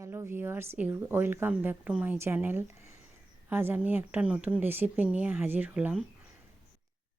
Hello viewers you welcome back to my channel আজ আমি একটা নতুন রেসিপি নিয়ে হাজির হলাম।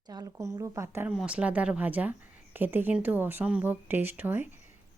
চাল কুমড়ো, পাতার মশলাদার ভাজা, খেতে কিন্তু অসম্ভব টেস্ট হয়।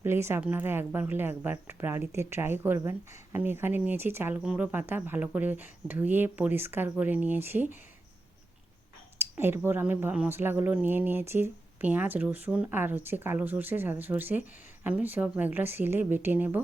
প্লিজ আপনারা একবার হলে একবার বাড়িতে ট্রাই করবেন। আমি এখানে নিয়েছি চাল কুমড়ো, পাতা ভালো করে ধুয়ে পরিষ্কার করে নিয়েছি। এরপর আমি মশলাগুলো নিয়ে নিয়েছি, পেঁয়াজ, রসুন আর হচ্ছে কালো সর্ষে, সাদা সর্ষে। আমি সব এগুলো শিলে বেটে নেব।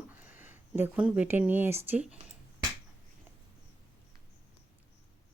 দেখুন, বেটে নিয়ে এসছি।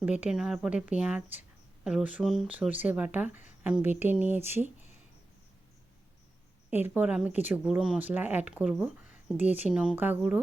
বেটে নেওয়ার পরে পেঁয়াজ, রসুন, সর্ষে বাটা আমি বেটে নিয়েছি। এরপর আমি কিছু গুঁড়ো মশলা অ্যাড করব। দিয়েছি লঙ্কা গুঁড়ো,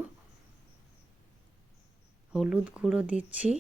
হলুদ গুঁড়ো দিচ্ছি।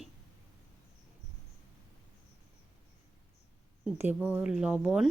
দেব লবণ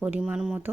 পরিমাণ মতো।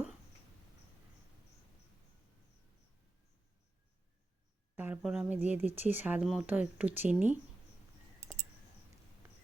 তারপর আমি দিয়ে দিচ্ছি স্বাদ মতো একটু চিনি।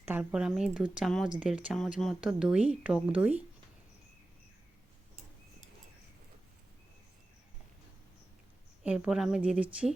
তারপর আমি দু চামচ, দেড় চামচ মতো দই, টক দই। এরপর আমি দিয়ে দিচ্ছি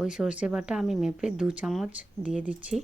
ওই সর্ষে বাটা আমি মেপে দু চামচ দিয়ে দিচ্ছি।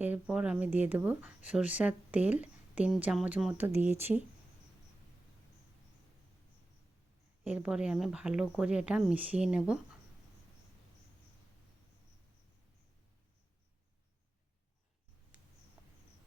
এরপর আমি দিয়ে দেবো সরষার তেল, তিন চামচ মতো দিয়েছি। এরপরে আমি ভালো করে এটা মিশিয়ে নেব।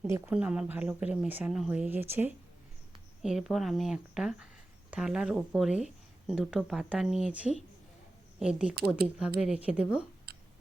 দেখুন আমার ভালো করে মেশানো হয়ে গেছে। এরপর আমি একটা থালার উপরে দুটো পাতা নিয়েছি। এদিক ওদিকভাবে রেখে দেব।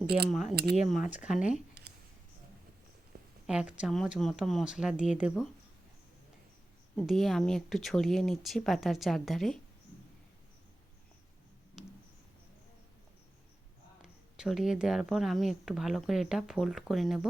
দিয়ে মা, দিয়ে মাঝখানে এক চামচ মতো মশলা দিয়ে দেব। দিয়ে আমি একটু ছড়িয়ে নিচ্ছি পাতার চারধারে। ছড়িয়ে দেওয়ার পর আমি একটু ভালো করে এটা ফোল্ড করে নেব,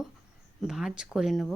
ভাঁজ করে নেব।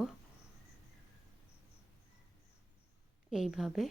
এইভাবে।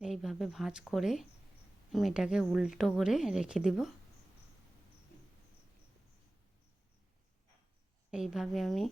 এইভাবে ভাঁজ করে আমি এটাকে উল্টো করে রেখে দিব। এইভাবে আমি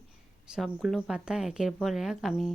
সবগুলো পাতা একের পর এক আমি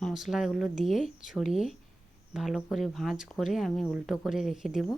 মশলাগুলো দিয়ে ছড়িয়ে ভালো করে ভাঁজ করে আমি উল্টো করে রেখে দেব।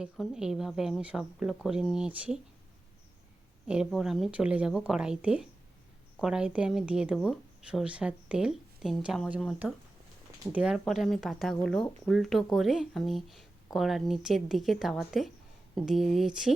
দেখুন, এইভাবে আমি সবগুলো করে নিয়েছি। এরপর আমি চলে যাব কড়াইতে। কড়াইতে আমি দিয়ে দেবো সরষার তেল তিন চামচ মতো। দেওয়ার পরে আমি পাতাগুলো উল্টো করে আমি কড়ার নিচের দিকে তাওয়াতে দিয়ে দিয়েছি।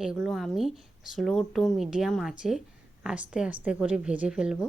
এগুলো আমি স্লো টু মিডিয়াম আছে আস্তে আস্তে করে ভেজে ফেলব।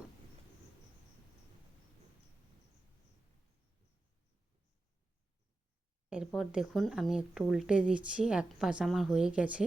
এরপর দেখুন, আমি একটু উল্টে দিচ্ছি, এক পাশ আমার হয়ে গেছে,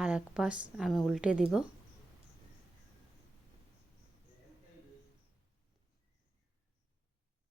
আর এক পাশ আমি উল্টে দিব।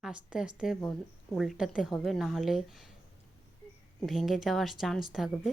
আস্তে আস্তে উল্টাতে হবে, না হলে ভেঙে যাওয়ার চান্স থাকবে।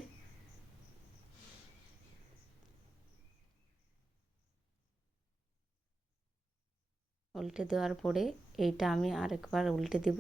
উল্টে দেওয়ার পরে এইটা আমি আরেকবার উল্টে দিব।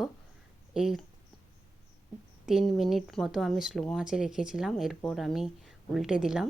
এই তিন মিনিট মতো আমি স্লো আঁচে রেখেছিলাম, এরপর আমি উল্টে দিলাম।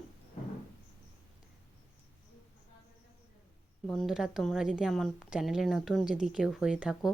বন্ধুরা, তোমরা যদি আমার চ্যানেলে নতুন, যদি কেউ হয়ে থাকো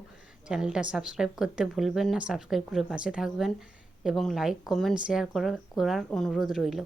চ্যানেলটা সাবস্ক্রাইব করতে ভুলবেন না সাবস্ক্রাইব করে পাশে থাকবেন এবং লাইক কমেন্ট শেয়ার করার করার অনুরোধ রইল।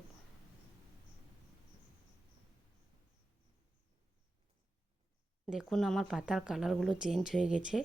দেখুন, আমার পাতার কালারগুলো চেঞ্জ হয়ে গেছে।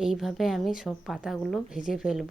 এইভাবে আমি সব পাতাগুলো ভেজে ফেলব।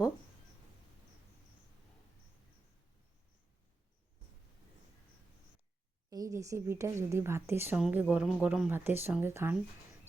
এই রেসিপিটা যদি ভাতের সঙ্গে, গরম গরম ভাতের সঙ্গে খান,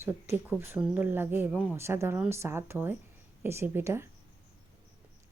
সত্যি খুব সুন্দর লাগে এবং অসাধারণ স্বাদ হয় রেসিপিটা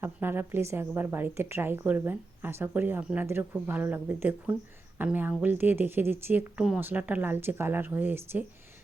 আপনারা প্লিজ একবার বাড়িতে ট্রাই করবেন। আশা করি আপনাদেরও খুব ভালো লাগবে। দেখুন, আমি আঙুল দিয়ে দেখে দিচ্ছি, একটু মশলাটা লালচে কালার হয়ে এসছে।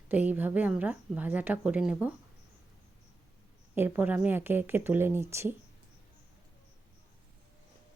তো এইভাবে আমরা ভাজাটা করে নেব। এরপর আমি একে একে তুলে নিচ্ছি।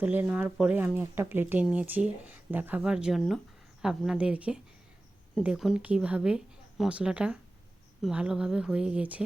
তুলে নেওয়ার পরে আমি একটা প্লেটে নিয়েছি দেখাবার জন্য। আপনাদেরকে দেখুন কীভাবে মশলাটা ভালোভাবে হয়ে গেছে।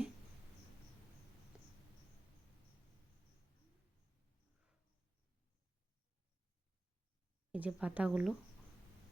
এই যে পাতাগুলো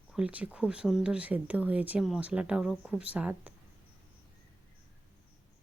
খুলছি, খুব সুন্দর সেদ্ধ হয়েছে, মশলাটারও খুব স্বাদ।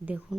দেখুন।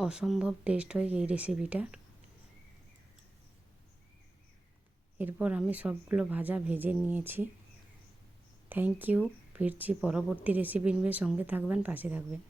অসম্ভব টেস্ট হয় এই রেসিপিটা এরপর আমি সবগুলো ভাজা ভেজে নিয়েছি। থ্যাংক ইউ ফিরছি পরবর্তী রেসিপি নিয়ে সঙ্গে থাকবেন, পাশে থাকবেন।